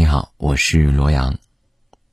你好，我是罗阳。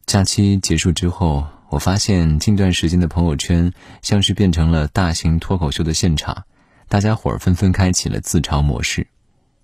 假期结束之后，我发现近段时间的朋友圈像是变成了大型脱口秀的现场，大家伙儿纷纷开启了自嘲模式。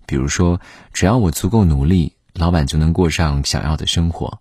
比如说，只要我足够努力，老板就能过上想要的生活。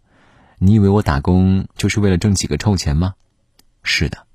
你以为我打工就是为了挣几个臭钱吗？是的，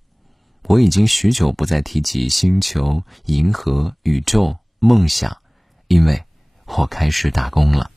我已经许久不再提及星球、银河、宇宙、梦想，因为我开始打工了。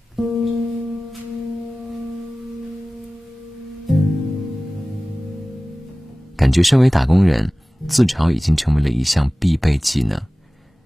感觉身为打工人，自嘲已经成为了一项必备技能。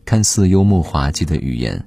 看似幽默滑稽的语言，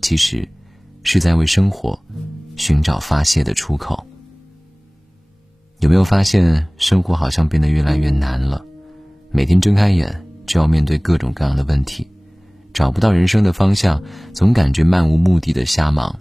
其实是在为生活寻找发泄的出口。有没有发现，生活好像变得越来越难了？每天睁开眼就要面对各种各样的问题，找不到人生的方向，总感觉漫无目的的瞎忙。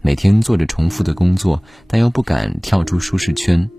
每天做着重复的工作，但又不敢跳出舒适圈。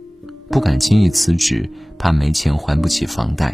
不敢轻易辞职，怕没钱还不起房贷；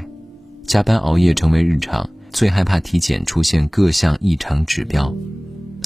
加班熬夜成为日常，最害怕体检出现各项异常指标；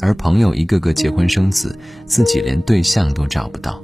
而朋友一个个结婚生子，自己连对象都找不到。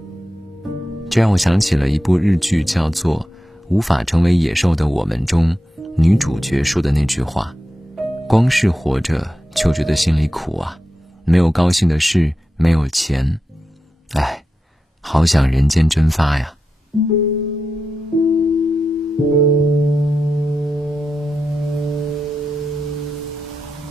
这让我想起了一部日剧，叫做《无法成为野兽的我们》中女主角说的那句话：“光是活着就觉得心里苦啊，没有高兴的事，没有钱，哎，好想人间蒸发呀。”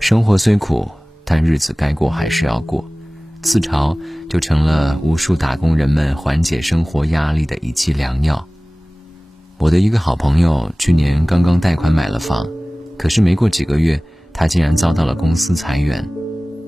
生活虽苦，但日子该过还是要过。自嘲就成了无数打工人们缓解生活压力的一剂良药。我的一个好朋友去年刚刚贷款买了房，可是没过几个月，他竟然遭到了公司裁员。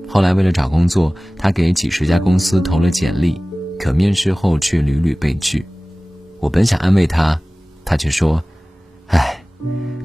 后来为了找工作，他给几十家公司投了简历。可面试后却屡屡被拒，我本想安慰他，他却说：“唉，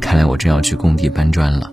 看来我真要去工地搬砖了。”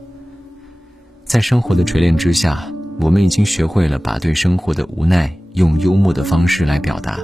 在生活的锤炼之下，我们已经学会了把对生活的无奈用幽默的方式来表达。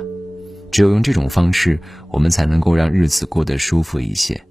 只有用这种方式，我们才能够让日子过得舒服一些。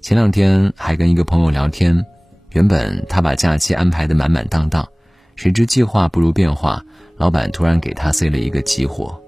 前两天还跟一个朋友聊天，原本他把假期安排的满满当当，谁知计划不如变化。老板突然给他塞了一个急活，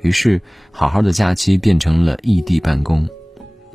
于是好好的假期变成了异地办公。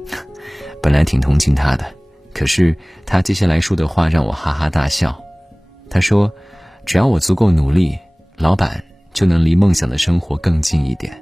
本来挺同情他的，可是他接下来说的话让我哈哈大笑。他说：“只要我足够努力，老板就能离梦想的生活更近一点。”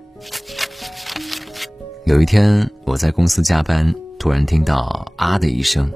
有一天我在公司加班，突然听到啊的一声，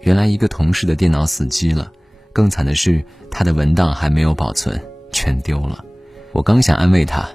原来一个同事的电脑死机了，更惨的是他的文档还没有保存，全丢了。我刚想安慰他，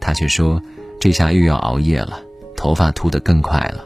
他却说：“这下又要熬夜了，头发秃得更快了。”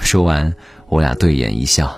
说完，我俩对眼一笑。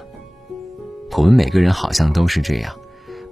我们每个人好像都是这样，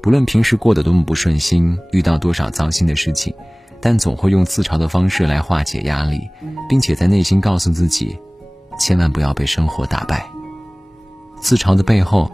不论平时过得多么不顺心，遇到多少糟心的事情，但总会用自嘲的方式来化解压力，并且在内心告诉自己：千万不要被生活打败。自嘲的背后，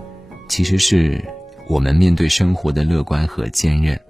其实是我们面对生活的乐观和坚韧。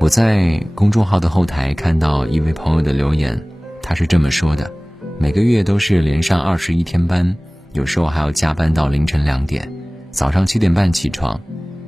我在公众号的后台看到一位朋友的留言，他是这么说的：每个月都是连上二十一天班，有时候还要加班到凌晨两点，早上七点半起床，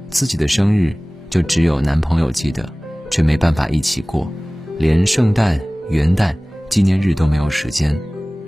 自己的生日就只有男朋友记得，却没办法一起过，连圣诞、元旦、纪念日都没有时间，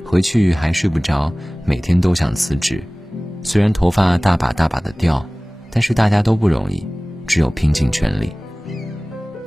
回去还睡不着，每天都想辞职。虽然头发大把大把的掉，但是大家都不容易，只有拼尽全力。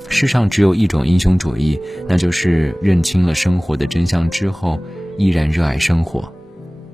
世上只有一种英雄主义，那就是认清了生活的真相之后，依然热爱生活。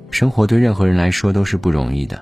生活对任何人来说都是不容易的，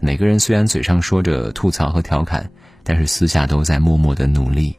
每个人虽然嘴上说着吐槽和调侃，但是私下都在默默的努力。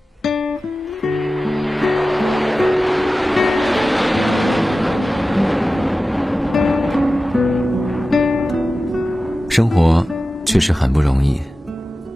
生活确实很不容易，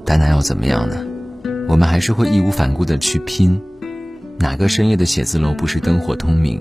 但那又怎么样呢？我们还是会义无反顾的去拼，哪个深夜的写字楼不是灯火通明？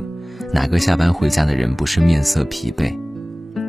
哪个下班回家的人不是面色疲惫？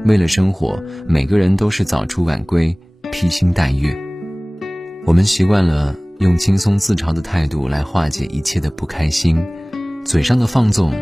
为了生活，每个人都是早出晚归，披星戴月。我们习惯了用轻松自嘲的态度来化解一切的不开心，嘴上的放纵，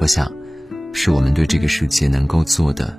我想，是我们对这个世界能够做的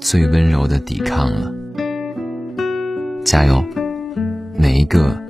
最温柔的抵抗了。加油，每一个。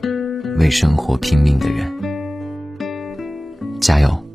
为生活拼命的人。加油！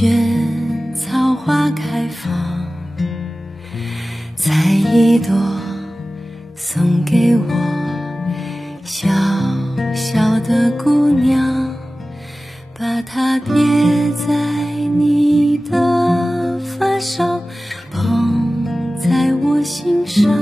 萱草花开放，采一朵送给我，小小的姑娘，把它别在你的发梢，捧在我心上，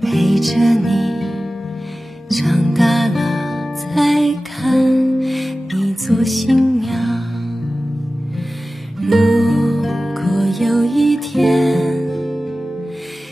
陪着你。长大了再看你做新娘。如果有一天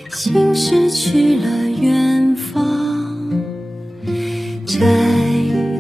心失去了远方，摘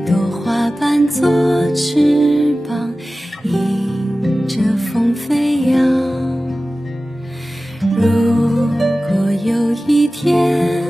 朵花瓣做翅膀，迎着风飞扬。如果有一天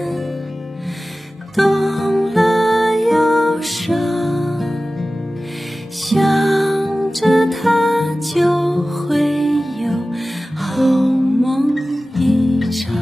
好梦一场。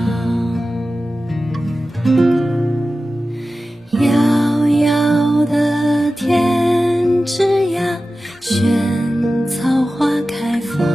遥遥的天之涯，萱草花开放，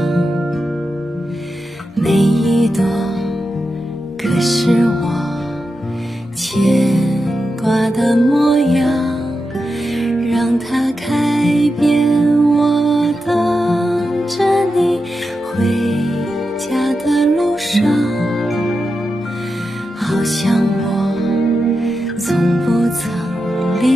每一朵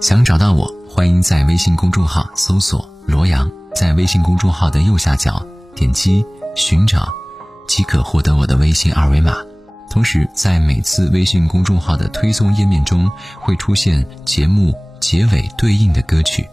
想找到我，欢迎在微信公众号搜索“罗阳”，在微信公众号的右下角点击“寻找”，即可获得我的微信二维码。同时，在每次微信公众号的推送页面中，会出现节目结尾对应的歌曲。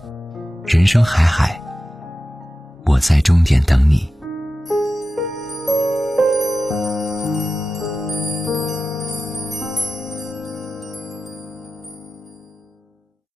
人生海海，我在终点等你。